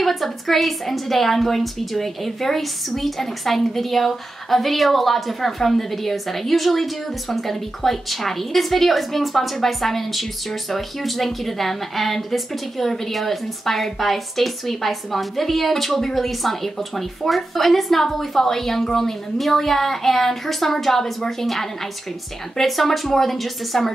everybody, what's up? It's Grace and today I'm going to be doing a very sweet and exciting video. A video a lot different from the videos that I usually do. This one's going to be quite chatty. This video is being sponsored by Simon & Schuster, so a huge thank you to them. And this particular video is inspired by Stay Sweet by Siobhan Vivian, which will be released on April 24th. So in this novel, we follow a young girl named Amelia, and her summer job is working at an ice cream stand. But it's so much more than just a summer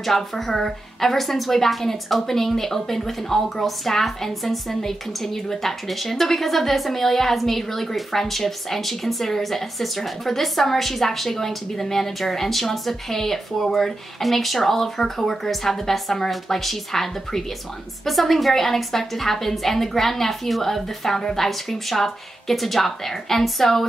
job for her. Ever since way back in its opening, they opened with an all-girl staff, and since then they've continued with that tradition. So because of this, Amelia has made really great friendships, and she considers it a sisterhood. For this summer, she's actually going to be the manager and she wants to pay it forward and make sure all of her coworkers have the best summer like she's had the previous ones. But something very unexpected happens and the grandnephew of the founder of the ice cream shop gets a job there. And so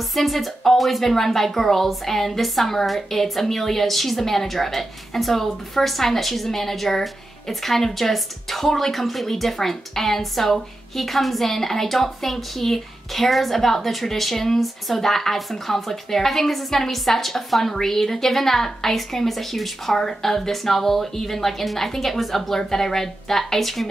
since it's always been run by girls and this summer it's Amelia, she's the manager of it. And so the first time that she's the manager, it's kind of just totally completely different. And so he comes in and I don't think he cares about the traditions, so that adds some conflict there. I think this is gonna be such a fun read, given that ice cream is a huge part of this novel, even like in, I think it was a blurb that I read, that ice cream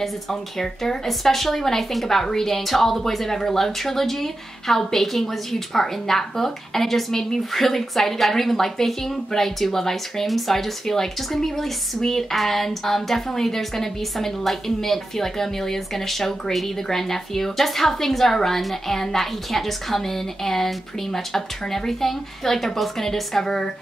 is its own character, especially when I think about reading To All the Boys I've Ever Loved trilogy, how baking was a huge part in that book, and it just made me really excited. I don't even like baking, but I do love ice cream, so I just feel like it's just gonna be really sweet, and um, definitely there's gonna be some enlightenment. I feel like Amelia's gonna show Grady, the grandnephew, just how things are run, and that he can't just come in and pretty much upturn everything. I feel like they're both gonna discover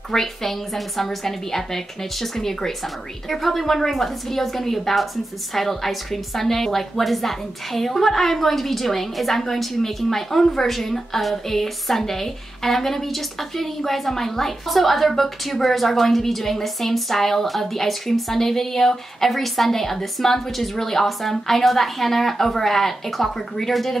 great things and the summer's gonna be epic and it's just gonna be a great summer read. You're probably wondering what this video is gonna be about since it's titled Ice Cream Sunday, Like what does that entail? What I am going to be doing is I'm going to be making my own version of a Sunday and I'm gonna be just updating you guys on my life. Also other booktubers are going to be doing the same style of the ice cream Sunday video every Sunday of this month which is really awesome. I know that Hannah over at A Clockwork Reader did a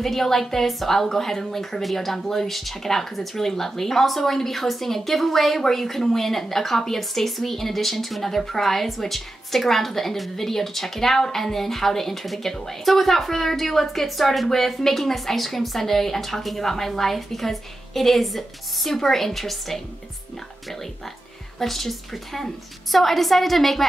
video like this so I will go ahead and link her video down below. You should check it out because it's really lovely. I'm also going to be hosting a giveaway where you can win a copy of Stay Sweet in addition to another prize, which stick around to the end of the video to check it out, and then how to enter the giveaway. So without further ado, let's get started with making this ice cream sundae and talking about my life because it is super interesting. It's not really, but let's just pretend. So I decided to make my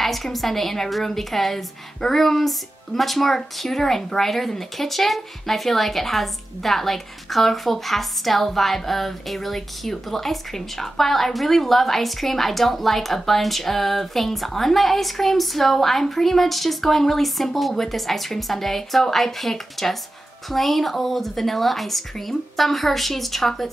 ice cream sundae in my room because my room's much more cuter and brighter than the kitchen and I feel like it has that like colorful pastel vibe of a really cute little ice cream shop. While I really love ice cream, I don't like a bunch of things on my ice cream so I'm pretty much just going really simple with this ice cream sundae. So I pick just plain old vanilla ice cream, some Hershey's chocolate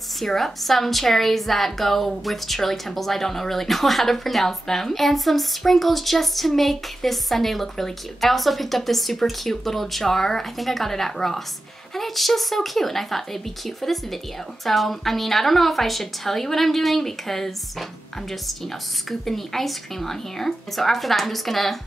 syrup, some cherries that go with Shirley Temples, I don't know really know how to pronounce them, and some sprinkles just to make this sundae look really cute. I also picked up this super cute little jar, I think I got it at Ross, and it's just so cute and I thought it'd be cute for this video. So, I mean, I don't know if I should tell you what I'm doing because I'm just, you know, scooping the ice cream on here. And so after that, I'm just gonna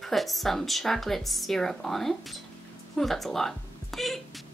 put some chocolate syrup on it. Ooh, that's a lot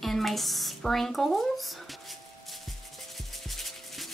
and my sprinkles.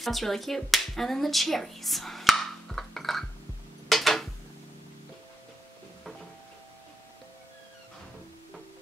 That's really cute. And then the cherries.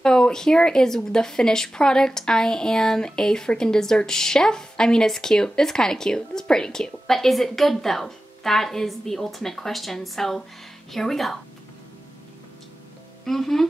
So here is the finished product. I am a freaking dessert chef. I mean, it's cute. It's kind of cute. It's pretty cute. But is it good though? That is the ultimate question. So here we go. Mm-hmm.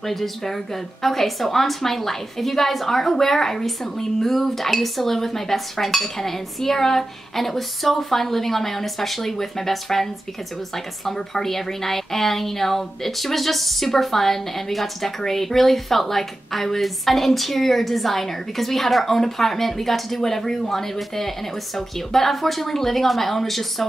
But it is very good. Okay, so on to my life. If you guys aren't aware, I recently moved. I used to live with my best friends, McKenna and Sierra, and it was so fun living on my own, especially with my best friends because it was like a slumber party every night. And you know, it was just super fun and we got to decorate. It really felt like I was an interior designer because we had our own apartment. We got to do whatever we wanted with it and it was so cute. But unfortunately, living on my own was just so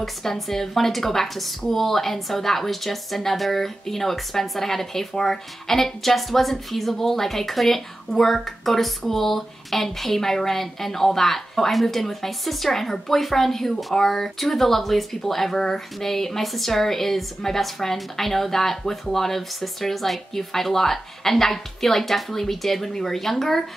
expensive. Wanted to go back to school and so that was just another, you know, expense that I had to pay for. And it just wasn't feasible. Like I couldn't work, go to school, and pay my rent and all that. So I moved in with my sister and her boyfriend who are two of the loveliest people ever. They, my sister is my best friend. I know that with a lot of sisters, like you fight a lot. And I feel like definitely we did when we were younger.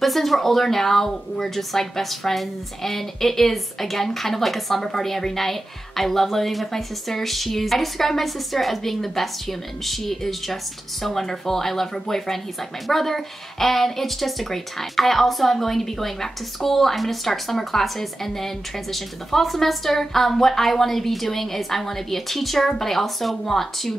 But since we're older now, we're just like best friends. And it is, again, kind of like a slumber party every night. I love living with my sister. She's, I describe my sister as being the best human. She is just so wonderful. I love her boyfriend. He's like my brother and it's just a great time. I also am going to be going back to school. I'm going to start summer classes and then transition to the fall semester. Um, what I want to be doing is I want to be a teacher, but I also want to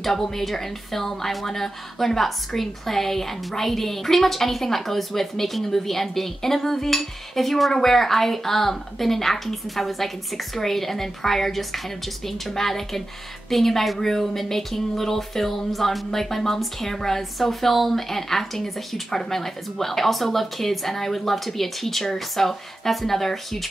double major in film. I want to learn about screenplay and writing, pretty much anything that goes with making a movie and being in a movie. If you weren't aware, I um been in acting since I was like in sixth grade and then prior just kind of just being dramatic and being in my room and making little films on like my mom's cameras. So and acting is a huge part of my life as well. I also love kids and I would love to be a teacher so that's another huge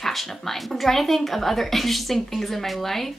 passion of mine. I'm trying to think of other interesting things in my life.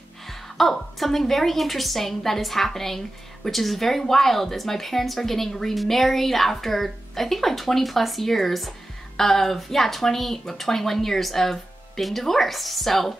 Oh, something very interesting that is happening, which is very wild, is my parents are getting remarried after, I think like 20 plus years of, yeah, 20, 21 years of being divorced. So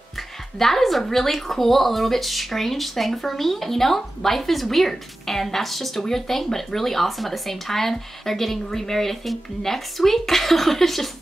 that is a really cool, a little bit strange thing for me. You know, life is weird and that's just a weird thing, but really awesome at the same time. They're getting remarried, I think next week, which is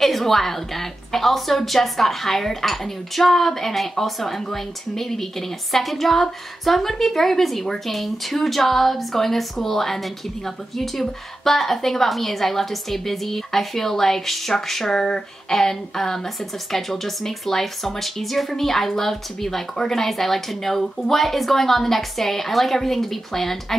is wild, guys. I also just got hired at a new job and I also am going to maybe be getting a second job. So I'm going to be very busy working two jobs, going to school, and then keeping up with YouTube. But a thing about me is I love to stay busy. I feel like structure and um, a sense of schedule just makes life so much easier for me. I love to be like organized. I like to know what is going on the next day. I like everything to be planned. I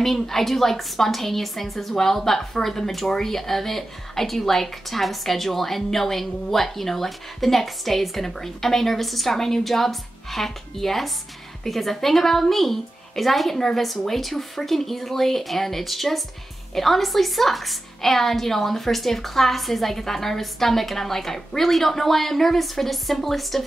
mean, I do like spontaneous things as well, but for the majority of it, I do like to have a schedule and know knowing what, you know, like the next day is gonna bring. Am I nervous to start my new jobs? Heck yes. Because the thing about me is I get nervous way too freaking easily and it's just, it honestly sucks. And you know, on the first day of classes, I get that nervous stomach and I'm like, I really don't know why I'm nervous for the simplest of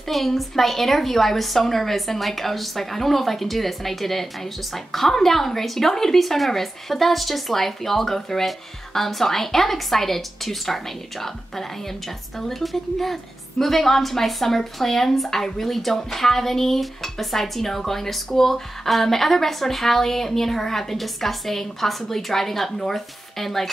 things. My interview, I was so nervous and like, I was just like, I don't know if I can do this. And I did it. I was just like, calm down, Grace. You don't need to be so nervous. But that's just life. We all go through it. Um, so I am excited to start my new job, but I am just a little bit nervous. Moving on to my summer plans, I really don't have any besides, you know, going to school. Um, my other best friend, Hallie, me and her have been discussing possibly driving up north and like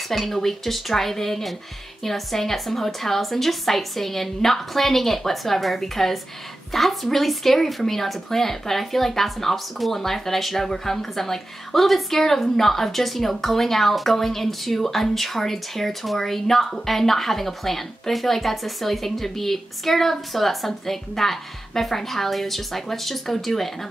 spending a week just driving and, you know, staying at some hotels and just sightseeing and not planning it whatsoever because that's really scary for me not to plan it. But I feel like that's an obstacle in life that I should overcome because I'm like a little bit scared of not of just you know going out going into uncharted territory not and not having a plan. But I feel like that's a silly thing to be scared of so that's something that my friend Hallie was just like let's just go do it and I'm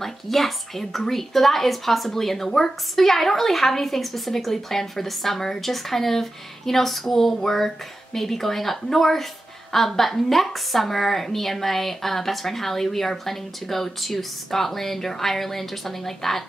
like yes I agree so that is possibly in the works so yeah I don't really have anything specifically planned for the summer just kind of you know school work maybe going up north um, but next summer, me and my uh, best friend Hallie, we are planning to go to Scotland or Ireland or something like that.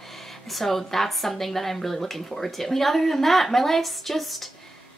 So that's something that I'm really looking forward to. I mean, other than that, my life's just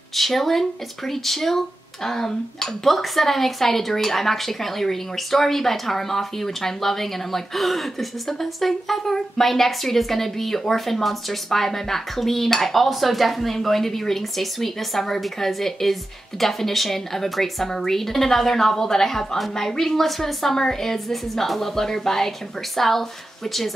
chilling. It's pretty chill. Um, books that I'm excited to read. I'm actually currently reading Restore Me by Tahereh Mafi, which I'm loving, and I'm like, oh, this is the best thing ever. My next read is to be Orphan Monster Spy by Matt Killeen. I also definitely am going to be reading Stay Sweet this summer because it is the definition of a great summer read. And another novel that I have on my reading list for the summer is This Is Not a Love Letter by Kim Purcell, which is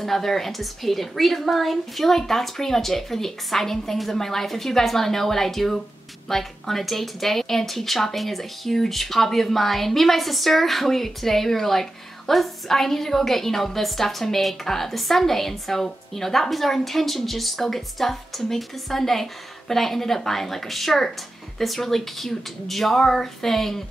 another anticipated read of mine. I feel like that's pretty much it for the exciting things of my life. If you guys want to know what I do like on a day to day. Antique shopping is a huge hobby of mine. Me and my sister, we today we were like, let's, I need to go get, you know, the stuff to make uh, the sundae. And so, you know, that was our intention, just go get stuff to make the sundae. But I ended up buying like a shirt, this really cute jar thing,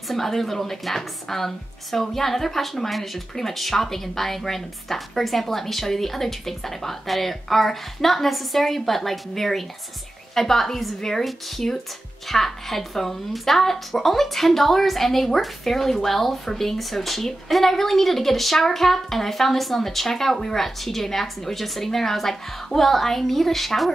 some other little knickknacks. Um, so yeah, another passion of mine is just pretty much shopping and buying random stuff. For example, let me show you the other two things that I bought that are not necessary, but like very necessary. I bought these very cute cat headphones that were only $10 and they work fairly well for being so cheap. And then I really needed to get a shower cap and I found this on the checkout. We were at TJ Maxx and it was just sitting there and I was like, well, I need a shower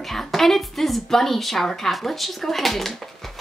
cap. And it's this bunny shower cap. Let's just go ahead and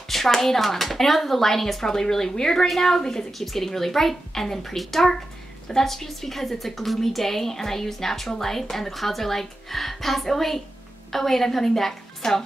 try it on. I know that the lighting is probably really weird right now because it keeps getting really bright and then pretty dark, but that's just because it's a gloomy day and I use natural light and the clouds are like, pass, oh wait, oh wait, I'm coming back. So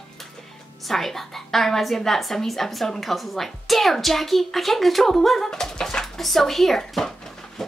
Sorry about that. That reminds me of that 70s episode when Kelso was like, Damn, Jackie, I can't control the weather. So here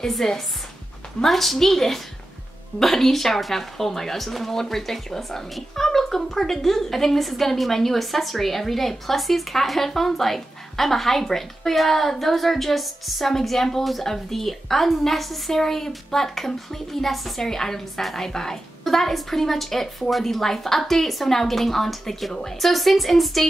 is this much needed bunny shower cap. Oh my gosh, this is gonna look ridiculous on me. I'm looking pretty good. I think this is gonna be my new accessory every day. Plus these cat headphones, like, I'm a hybrid. But yeah, those are just some examples of the unnecessary but completely necessary items that I buy So that is pretty much it for the life update. So now getting on to the giveaway. So since in Stay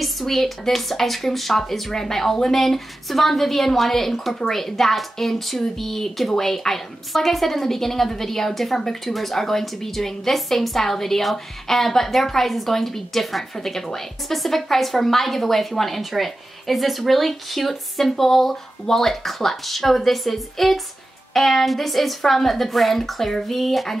Sweet, this ice cream shop is ran by all women, Siobhan Vivian wanted to incorporate that into the giveaway items. Like I said in the beginning of the video, different booktubers are going to be doing this same style video, and, but their prize is going to be different for the giveaway. The specific prize for my giveaway, if you want to enter it, is this really cute, simple wallet clutch. So this is it. And this is from the brand Clare V, and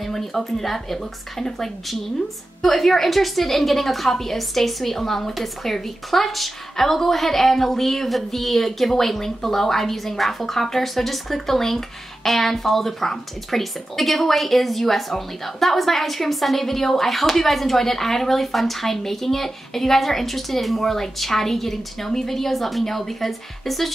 then when you open it up, it looks kind of like jeans. So if you're interested in getting a copy of Stay Sweet along with this Clare V clutch, I will go ahead and leave the giveaway link below. I'm using Rafflecopter, so just click the link and follow the prompt. It's pretty simple. The giveaway is US only though. That was my ice cream sundae video. I hope you guys enjoyed it. I had a really fun time making it. If you guys are interested in more like chatty getting to know me videos, let me know because this is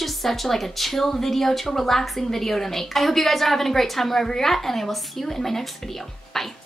just such a, like a chill video, chill relaxing video to make. I hope you guys are having a great time wherever you're at and I will see you in my next video. Bye.